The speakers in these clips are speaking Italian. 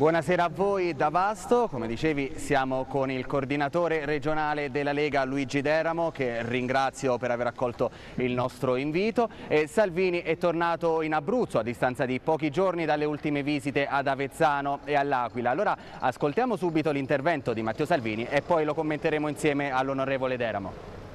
Buonasera a voi da Vasto, come dicevi siamo con il coordinatore regionale della Lega Luigi Deramo che ringrazio per aver accolto il nostro invito e Salvini è tornato in Abruzzo a distanza di pochi giorni dalle ultime visite ad Avezzano e all'Aquila. Allora ascoltiamo subito l'intervento di Matteo Salvini e poi lo commenteremo insieme all'onorevole Deramo.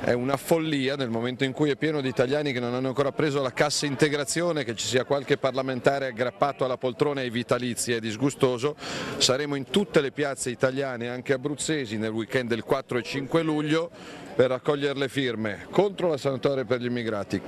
È una follia nel momento in cui è pieno di italiani che non hanno ancora preso la cassa integrazione, che ci sia qualche parlamentare aggrappato alla poltrona ai vitalizi, è disgustoso. Saremo in tutte le piazze italiane, anche abruzzesi, nel weekend del 4 e 5 luglio per raccogliere le firme contro la sanatoria per gli immigrati,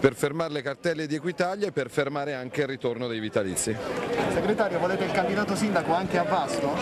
per fermare le cartelle di Equitalia e per fermare anche il ritorno dei vitalizi. Segretario, volete il candidato sindaco anche a Vasto?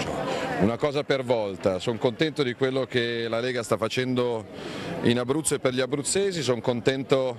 Una cosa per volta, sono contento di quello che la Lega sta facendo in Abruzzo e per gli abruzzesi, sono contento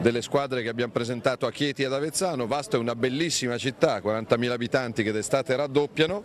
delle squadre che abbiamo presentato a Chieti e ad Avezzano, Vasto è una bellissima città, 40.000 abitanti che d'estate raddoppiano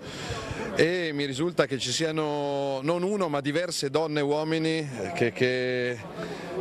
e mi risulta che ci siano non uno ma diverse donne e uomini che, che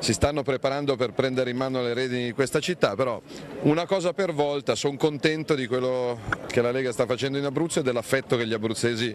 si stanno preparando per prendere in mano le redini di questa città, però una cosa per volta, sono contento di quello che la Lega sta facendo in Abruzzo e dell'affetto che gli abruzzesi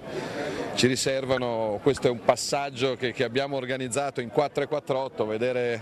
ci riservano, questo è un passaggio che, che abbiamo organizzato in 448, vedere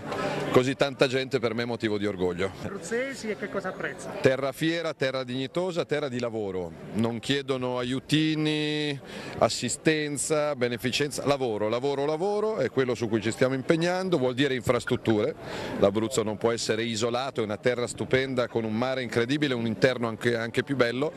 così tanta gente per me è motivo di orgoglio. Abruzzesi e che cosa apprezza? Terra fiera, terra dignitosa, terra di lavoro, non chiedono aiutini, assistenza, beneficenza, lavoro, lavoro, lavoro è quello su cui ci stiamo impegnando, vuol dire infrastrutture, l'Abruzzo non può essere isolato, è una terra stupenda con un mare incredibile, un interno anche, anche più bello,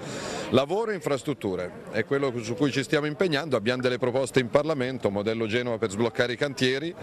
lavoro e infrastrutture è quello su cui ci stiamo impegnando, abbiamo delle proposte in Parlamento, modello Genova per sbloccare i cantieri,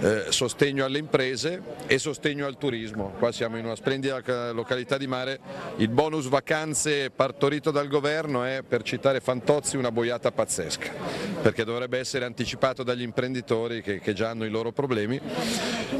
eh, sostegno alle imprese e sostegno al turismo. Qua siamo in una splendida località di mare, il bonus vacanze partorito dal governo è, per citare Fantozzi, una boiata pazzesca, perché dovrebbe essere anticipato dagli imprenditori che, che già hanno i loro problemi.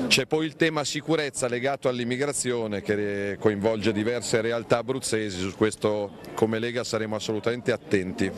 C'è poi il tema sicurezza legato all'immigrazione che coinvolge diverse realtà abruzzesi, su questo come Lega saremo assolutamente attenti.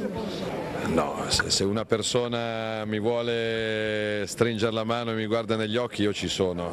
No, se una persona mi vuole stringere la mano e mi guarda negli occhi io ci sono,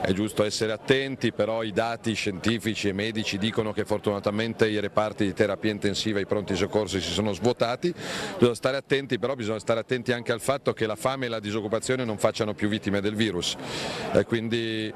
è giusto essere attenti, però i dati scientifici e medici dicono che fortunatamente i reparti di terapia intensiva e i pronti soccorsi si sono svuotati, bisogna stare attenti, però bisogna stare attenti anche al fatto che la fame e la disoccupazione non facciano più vittime del virus. E quindi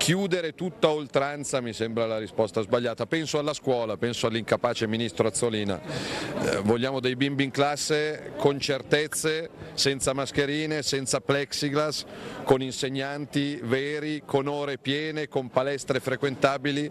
chiudere tutta oltranza mi sembra la risposta sbagliata, penso alla scuola, penso all'incapace ministro Azzolina, eh, vogliamo dei bimbi in classe con certezze, senza mascherine, senza plexiglass, con insegnanti veri, con ore piene, con palestre frequentabili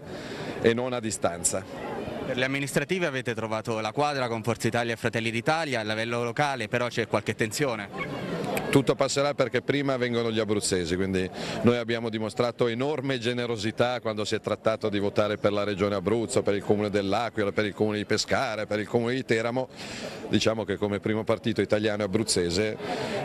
e non a distanza. Per le amministrative avete trovato la quadra con Forza Italia e Fratelli d'Italia, a livello locale però c'è qualche tensione? Tutto passerà perché prima vengono gli abruzzesi, quindi noi abbiamo dimostrato enorme generosità quando si è trattato di votare per la regione Abruzzo, per il comune dell'Aquila, per il comune di Pescara, per il comune di Teramo, diciamo che come primo partito italiano e abruzzese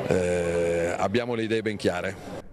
eh, abbiamo le idee ben chiare.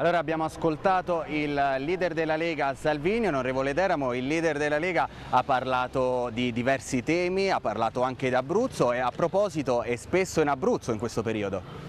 Allora abbiamo ascoltato il leader della Lega Salvini, onorevole Deramo, il leader della Lega ha parlato di diversi temi, ha parlato anche di Abruzzo e a proposito è spesso in Abruzzo in questo periodo.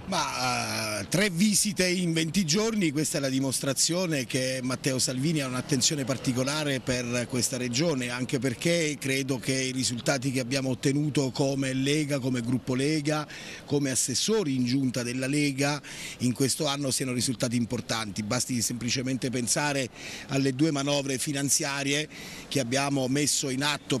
Ma uh, tre visite in 20 giorni, questa è la dimostrazione che Matteo Salvini ha un'attenzione particolare per questa regione, anche perché credo che i risultati che abbiamo ottenuto come Lega, come gruppo Lega, come assessori in giunta della Lega in questo anno siano risultati importanti. Basti semplicemente pensare alle due manovre finanziarie che abbiamo messo in atto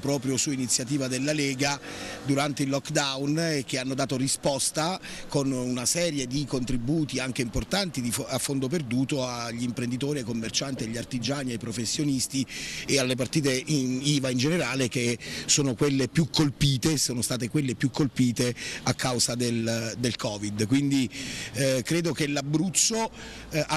proprio su iniziativa della Lega durante il lockdown e che hanno dato risposta con una serie serie di contributi anche importanti a fondo perduto agli imprenditori, ai commercianti, agli artigiani, ai professionisti e alle partite in IVA in generale che sono quelle più colpite, sono state quelle più colpite a causa del, del Covid. Quindi eh, credo che l'Abruzzo eh, a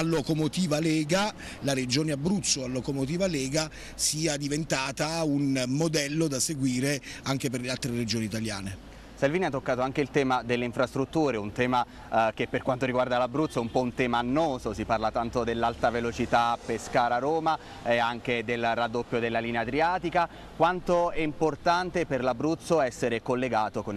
locomotiva Lega, la regione Abruzzo a locomotiva Lega sia diventata un modello da seguire anche per le altre regioni italiane. Salvini ha toccato anche il tema delle infrastrutture, un tema eh, che per quanto riguarda l'Abruzzo è un po' un tema annoso, si parla tanto dell'alta velocità Pescara-Roma e anche del raddoppio della linea adriatica. Quanto è importante per l'Abruzzo essere collegato con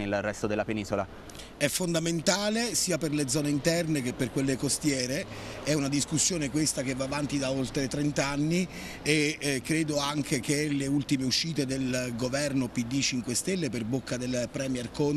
il resto della penisola? è fondamentale sia per le zone interne che per quelle costiere, è una discussione questa che va avanti da oltre 30 anni e eh, credo anche che le ultime uscite del governo PD 5 Stelle per bocca del Premier Conte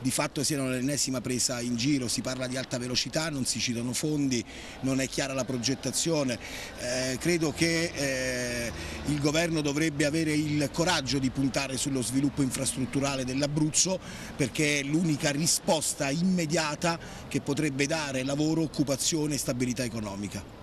di fatto siano l'ennesima presa in giro, si parla di alta velocità, non si citano fondi, non è chiara la progettazione, eh, credo che eh, il governo dovrebbe avere il coraggio di puntare sullo sviluppo infrastrutturale dell'Abruzzo perché è l'unica risposta immediata che potrebbe dare lavoro, occupazione e stabilità economica.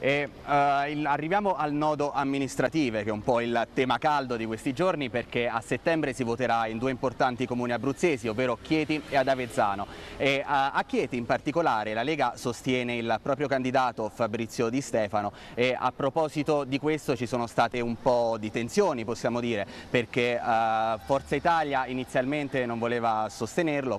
E, uh, il, arriviamo al nodo amministrative che è un po' il tema caldo di questi giorni perché a settembre si voterà in due importanti comuni abruzzesi ovvero Chieti e ad Avezzano. E, uh, a Chieti in particolare la Lega sostiene il proprio candidato Fabrizio Di Stefano. E a proposito di questo ci sono state un po' di tensioni possiamo dire perché uh, Forza Italia inizialmente non voleva sostenerlo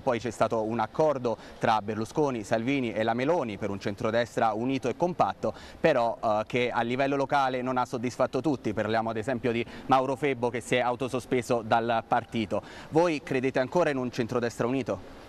poi c'è stato un accordo tra Berlusconi, Salvini e la Meloni per un centrodestra unito e compatto però eh, che a livello locale non ha soddisfatto tutti, parliamo ad esempio di Mauro Febbo che si è autosospeso dal partito. Voi credete ancora in un centrodestra unito?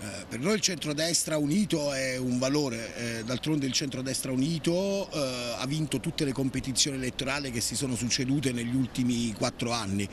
Eh, per noi il centrodestra unito è un valore, eh, d'altronde il centrodestra unito eh, ha vinto tutte le competizioni elettorali che si sono succedute negli ultimi quattro anni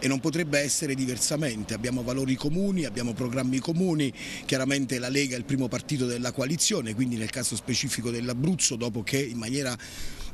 e non potrebbe essere diversamente, abbiamo valori comuni, abbiamo programmi comuni, chiaramente la Lega è il primo partito della coalizione, quindi nel caso specifico dell'Abruzzo dopo che in maniera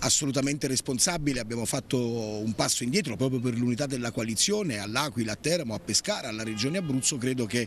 assolutamente responsabile, abbiamo fatto un passo indietro proprio per l'unità della coalizione all'Aquila, a Teramo, a Pescara, alla Regione Abruzzo, credo che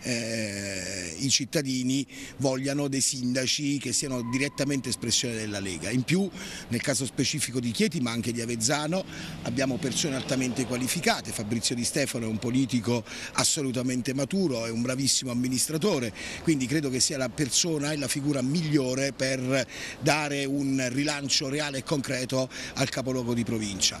eh, i cittadini vogliano dei sindaci che siano direttamente espressione della Lega. In più nel caso specifico di Chieti ma anche di Avezzano abbiamo persone altamente qualificate, Fabrizio Di Stefano è un politico assolutamente maturo, è un bravissimo amministratore, quindi credo che sia la persona e la figura migliore per dare un rilancio reale reale e concreto al capoluogo di provincia.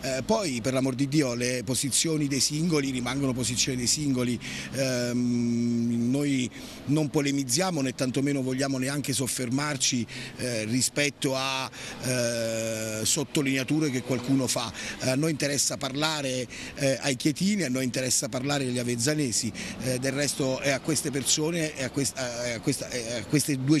Eh, poi per l'amor di Dio le posizioni dei singoli rimangono posizioni dei singoli, eh, noi non polemizziamo né tantomeno vogliamo neanche soffermarci eh, rispetto a eh, sottolineature che qualcuno fa. Eh, a noi interessa parlare eh, ai chietini, a noi interessa parlare agli avezzanesi, del resto è a queste persone e a, questa, a, questa, a queste due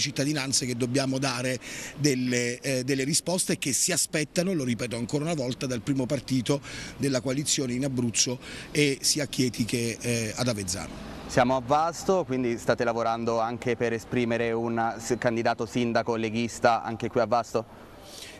cittadinanze che dobbiamo dare delle, delle risposte proposte che si aspettano, lo ripeto ancora una volta, dal primo partito della coalizione in Abruzzo e sia a Chieti che eh, ad Avezzano. Siamo a Vasto, quindi state lavorando anche per esprimere un candidato sindaco leghista anche qui a Vasto?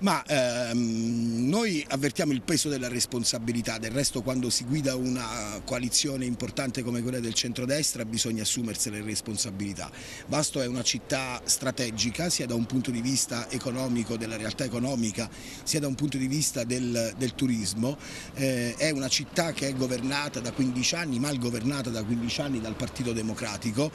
Ma ehm, noi avvertiamo il peso della responsabilità, del resto quando si guida una coalizione importante come quella del centrodestra bisogna assumersene le responsabilità. Vasto è una città strategica sia da un punto di vista economico, della realtà economica, sia da un punto di vista del, del turismo, eh, è una città che è governata da 15 anni, mal governata da 15 anni dal Partito Democratico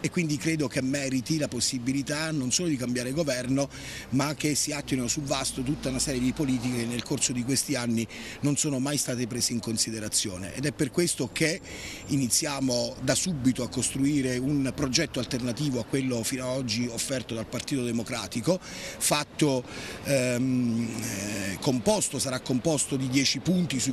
e quindi credo che meriti la possibilità non solo di cambiare governo ma che si attuino su Vasto tutta una serie di politiche che nel corso di questi anni non sono mai state prese in considerazione. Ed è per questo che iniziamo da subito a costruire un progetto alternativo a quello fino ad oggi offerto dal Partito Democratico, fatto, ehm, eh, composto, sarà composto di 10 punti sui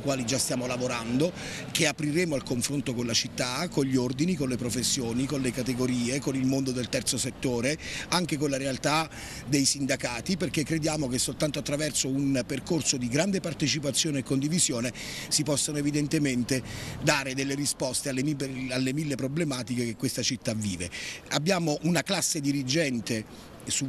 quali già stiamo lavorando, che apriremo al confronto con la città, con gli ordini, con le professioni, con le categorie, con il mondo del terzo settore, anche con la realtà dei sindacati, perché crediamo che soltanto attraverso un percorso di grande partecipazione e condivisione si possano evidentemente dare delle risposte alle alle mille problematiche che questa città vive. Abbiamo una classe dirigente su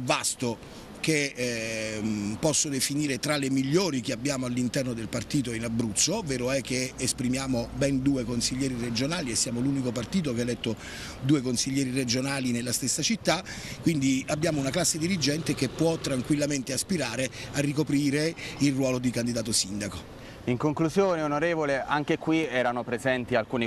Vasto che eh, posso definire tra le migliori che abbiamo all'interno del partito in Abruzzo, vero è che esprimiamo ben due consiglieri regionali e siamo l'unico partito che ha eletto due consiglieri regionali nella stessa città, quindi abbiamo una classe dirigente che può tranquillamente aspirare a ricoprire il ruolo di candidato sindaco. In conclusione, onorevole, anche qui erano presenti alcuni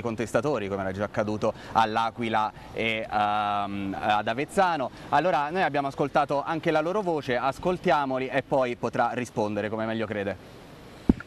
contestatori, come era già accaduto all'Aquila e um, ad Avezzano. Allora, noi abbiamo ascoltato anche la loro voce, ascoltiamoli e poi potrà rispondere come meglio crede.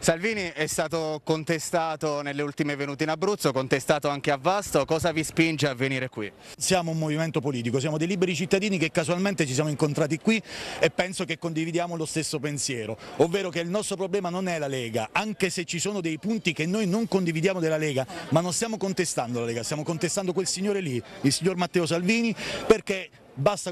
Salvini è stato contestato nelle ultime venute in Abruzzo, contestato anche a Vasto, cosa vi spinge a venire qui? Siamo un movimento politico, siamo dei liberi cittadini che casualmente ci siamo incontrati qui e penso che condividiamo lo stesso pensiero, ovvero che il nostro problema non è la Lega, anche se ci sono dei punti che noi non condividiamo della Lega, ma non stiamo contestando la Lega, stiamo contestando quel signore lì, il signor Matteo Salvini, perché basta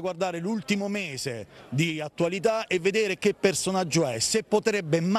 guardare l'ultimo mese di attualità e vedere che personaggio è, se,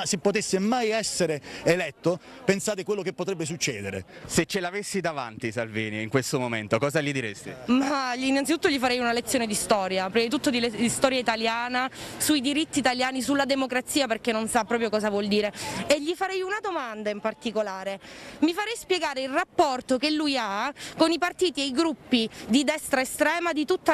se, potesse mai essere eletto pensate quello che potrebbe succedere. Se ce l'avessi davanti Salvini in questo momento cosa gli diresti? Ma innanzitutto gli farei una lezione di storia, prima di tutto di, di storia italiana, sui diritti italiani, sulla democrazia perché non sa proprio cosa vuol dire e gli farei una domanda in particolare, mi farei spiegare il rapporto che lui ha con i partiti e i gruppi di destra estrema di tutta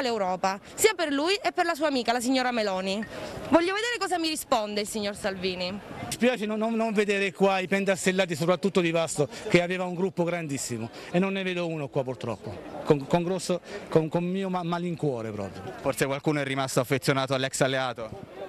l'Europa Europa, sia per lui e per la sua amica, la signora Meloni. Voglio vedere cosa mi risponde il signor Salvini. Mi spiace non, non, vedere qua i pentastellati, soprattutto di Vasto, che aveva un gruppo grandissimo e non ne vedo uno qua purtroppo, con, con, grosso, con, con mio malincuore proprio. Forse qualcuno è rimasto affezionato all'ex alleato?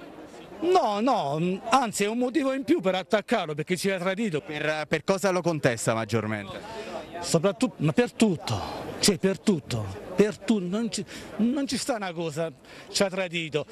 No, no, anzi è un motivo in più per attaccarlo perché ci ha tradito. Per, per cosa lo contesta maggiormente? Soprattutto, ma per tutto, cioè per tutto, per tutto, non ci, non ci sta una cosa, ci ha tradito.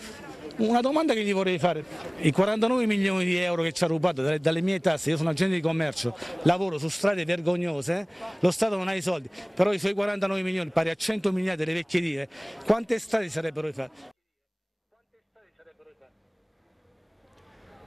Una domanda che gli vorrei fare, i 49 milioni di euro che ci ha rubato dalle, dalle mie tasse, io sono agente di commercio, lavoro su strade vergognose, lo Stato non ha i soldi, però i suoi 49 milioni pari a 100 miliardi delle vecchie dire, quante strade sarebbero rifatti?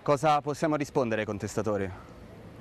Cosa possiamo rispondere ai contestatori?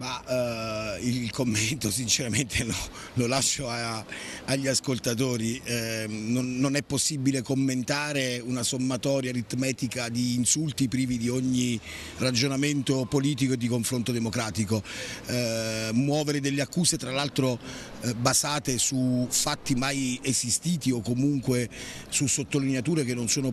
Ma uh, il commento sinceramente lo, lo lascio a, agli ascoltatori, eh, non, non, è possibile commentare una sommatoria aritmetica di insulti privi di ogni ragionamento politico e di confronto democratico, eh, muovere delle accuse tra l'altro eh, basate su fatti mai esistiti o comunque su sottolineature che non sono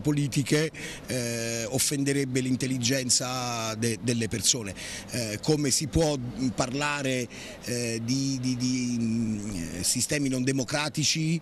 politiche eh, offenderebbe l'intelligenza de, delle persone. Eh, come si può parlare eh, di, di, di, mm, sistemi non democratici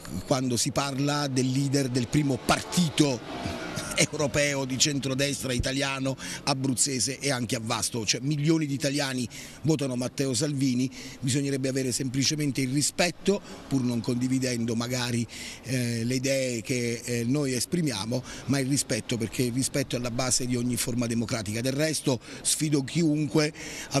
quando si parla del leader del primo partito europeo di centrodestra italiano, abruzzese e anche a Vasto, cioè milioni di italiani votano Matteo Salvini, bisognerebbe avere semplicemente il rispetto, pur non condividendo magari eh, le idee che eh, noi esprimiamo, ma il rispetto perché il rispetto è alla base di ogni forma democratica. Del resto sfido chiunque a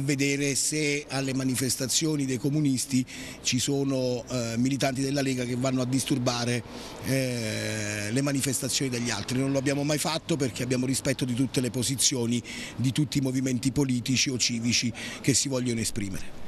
vedere se alle manifestazioni dei comunisti ci sono eh, militanti della Lega che vanno a disturbare eh, le manifestazioni degli altri, non lo abbiamo mai fatto perché abbiamo rispetto di tutte le posizioni di tutti i movimenti politici o civici che si vogliono esprimere.